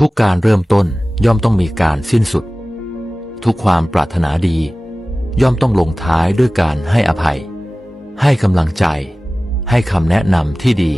ทุกการเริ่มต้นย่อมต้องมีการสิ้นสุด ทุกความปรารถนาดี ย่อมต้องลงท้ายด้วยการให้อภัย ให้กำลังใจ ให้คำแนะนำที่ดี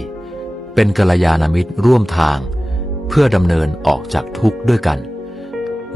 เป็นกัลยาณมิตรร่วมทาง เพื่อดำเนินออกจากทุกข์ด้วยกัน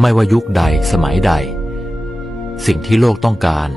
ไม่ว่ายุคใดสมัยใด สิ่งที่โลกต้องการ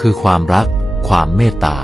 คือความรัก ความเมตตา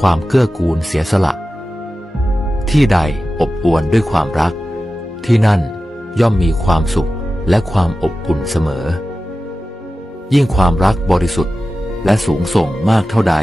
ความเกื้อกูลเสียสละ ที่ใดอบอวลด้วยความรัก ที่นั่น ย่อมมีความสุขและความอบอุ่นเสมอ ยิ่งความรักบริสุทธิ์และสูงส่งมากเท่าใด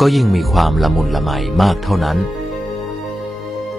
ก็ยิ่งมีความละมุนละไมมากเท่านั้น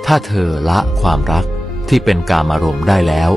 ถ้าเธอละความรักที่เป็นกามารมณ์ได้แล้ว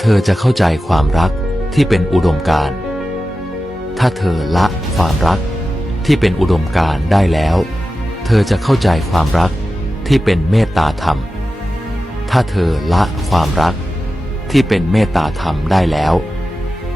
เธอจะเข้าใจความรักที่เป็นอุดมการถ้าเธอละความรักที่เป็นอุดมการได้แล้ว เธอจะเข้าใจความรักที่เป็นเมตตาธรรม ถ้าเธอละความรัก ที่เป็นเมตตาธรรมได้แล้ว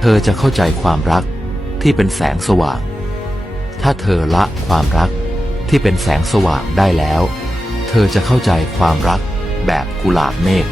เธอจะเข้าใจความรักที่เป็นแสงสว่าง ถ้าเธอละความรักที่เป็นแสงสว่างได้แล้ว เธอจะเข้าใจความรักแบบกุหลาบเมฆ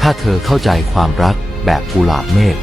ถ้าเธอเข้าใจความรักแบบกุหลาบเมฆ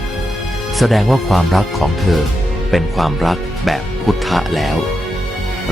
แสดงว่าความรักของเธอเป็นความรักแบบพุทธะแล้ว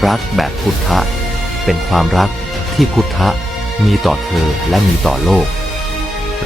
รักแบบพุทธะเป็นความรักที่พุทธะมีต่อเธอและมีต่อโลก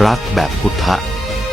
รักแบบพุทธะ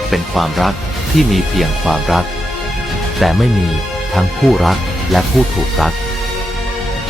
เป็นความรักที่มีเพียงความรัก แต่ไม่มีทั้งผู้รักและผู้ถูกรัก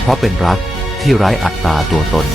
เพราะเป็นรักที่ไร้อัตตาตัวตน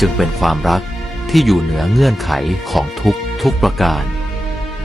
จึงเป็นความรักที่อยู่เหนือเงื่อนไขของทุกทุกประการ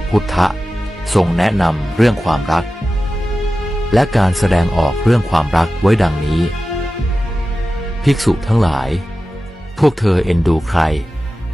พุทธะทรงแนะนำเรื่องความรัก และการแสดงออกเรื่องความรักไว้ดังนี้ ภิกษุทั้งหลาย พวกเธอเอ็นดูใคร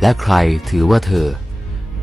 และใครถือว่าเธอ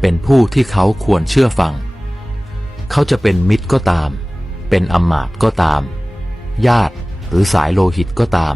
เป็นผู้ที่เขาควรเชื่อฟัง เขาจะเป็นมิตรก็ตาม เป็นอำมาตย์ก็ตาม ญาติหรือสายโลหิตก็ตาม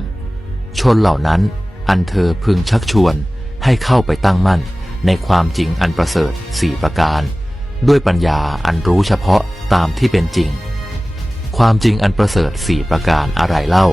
ชนเหล่านั้นอันเธอพึงชักชวนให้เข้าไปตั้งมั่นในความจริงอันประเสริฐสี่ประการ ด้วยปัญญาอันรู้เฉพาะตามที่เป็นจริง ความจริงอันประเสริฐสี่ประการอะไรเล่า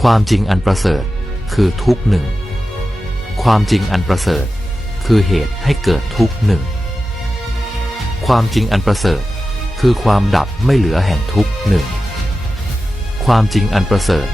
ความจริงอันประเสริฐคือทุกหนึ่ง ความจริงอันประเสริฐ คือเหตุให้เกิดทุกข์หนึ่ง ความจริงอันประเสริฐ คือความดับไม่เหลือแห่งทุกข์หนึ่ง ความจริงอันประเสริฐ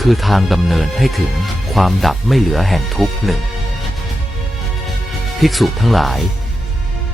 คือทางดำเนินให้ถึงความดับไม่เหลือแห่งทุกข์หนึ่ง ภิกษุทั้งหลาย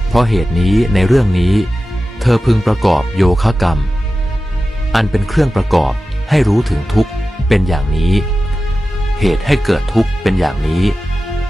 เพราะเหตุนี้ในเรื่องนี้ เธอพึงประกอบโยคะกรรม อันเป็นเครื่องประกอบให้รู้ถึงทุกข์เป็นอย่างนี้ เหตุให้เกิดทุกข์เป็นอย่างนี้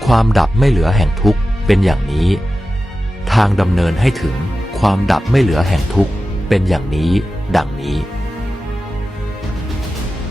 ความดับไม่เหลือแห่งทุกข์เป็นอย่างนี้ ทางดำเนินให้ถึงความดับไม่เหลือแห่งทุกข์เป็นอย่างนี้ ดังนี้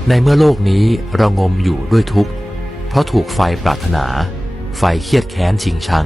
ในเมื่อโลกนี้เรางมอยู่ด้วยทุกข์เพราะถูกไฟปรารถนา ไฟเครียดแค้นชิงชัง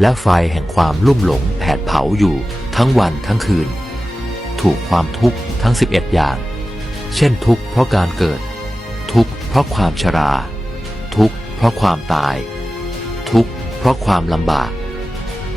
และไฟแห่งความลุ่มหลงแผดเผาอยู่ทั้งวันทั้งคืน ถูกความทุกข์ทั้ง 11 อย่าง เช่นทุกข์เพราะการเกิด ทุกข์เพราะความชรา ทุกข์เพราะความตาย ทุกข์เพราะความลำบาก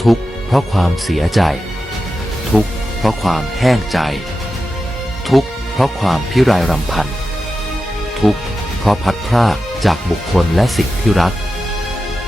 ทุกข์เพราะความเสียใจ ทุกข์เพราะความแห้งใจ ทุกข์เพราะความพิไรรำพัน ทุกข์เพราะพัดพรากจากบุคคลและสิ่งที่รัก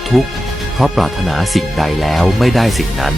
ทุกข์เพราะปรารถนาสิ่งใดแล้วไม่ได้สิ่งนั้น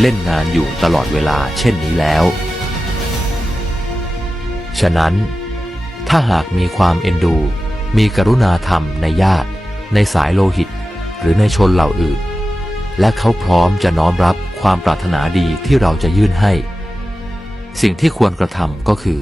เล่นงานอยู่ตลอดเวลาเช่นนี้แล้ว ฉะนั้น ถ้าหากมีความเอ็นดู มีกรุณาธรรมในญาติ ในสายโลหิต หรือในชนเหล่าอื่น และเขาพร้อมจะน้อมรับความปรารถนาดีที่เราจะยื่นให้ สิ่งที่ควรกระทำก็คือ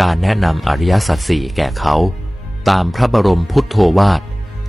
การแนะนำอริยสัจสี่แก่เขา ตามพระบรมพุทโธวาท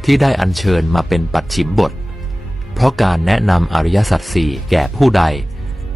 ที่ได้อัญเชิญมาเป็นปัดฉิมบท เพราะการแนะนำอริยสัจสี่แก่ผู้ใด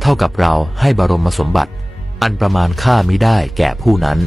เท่ากับเราให้บรมสมบัติ อันประมาณค่ามิได้แก่ผู้นั้น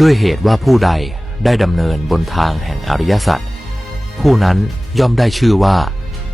ด้วยเหตุว่าผู้ใดได้ดำเนินบนทางแห่งอริยสัจ ผู้นั้นย่อมได้ชื่อว่า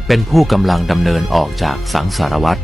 เป็นผู้กำลังดำเนินออกจากสังสารวัฏ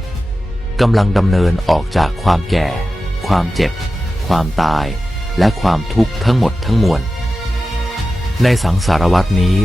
กำลังดำเนินออกจากความแก่ ความเจ็บ ความตาย และความทุกข์ทั้งหมดทั้งมวล ในสังสารวัฏนี้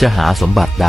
จะหาสมบัติใด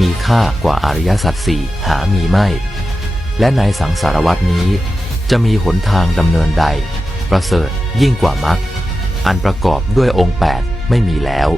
มีค่ากว่าอริยสัจสี่หามีไม่ และในสังสารวัฏนี้ จะมีหนทางดำเนินใด ประเสริฐยิ่งกว่ามรรคอันประกอบด้วยองค์แปดไม่มีแล้ว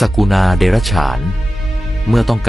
สกุณาเดรฉาน เมื่อต้องการ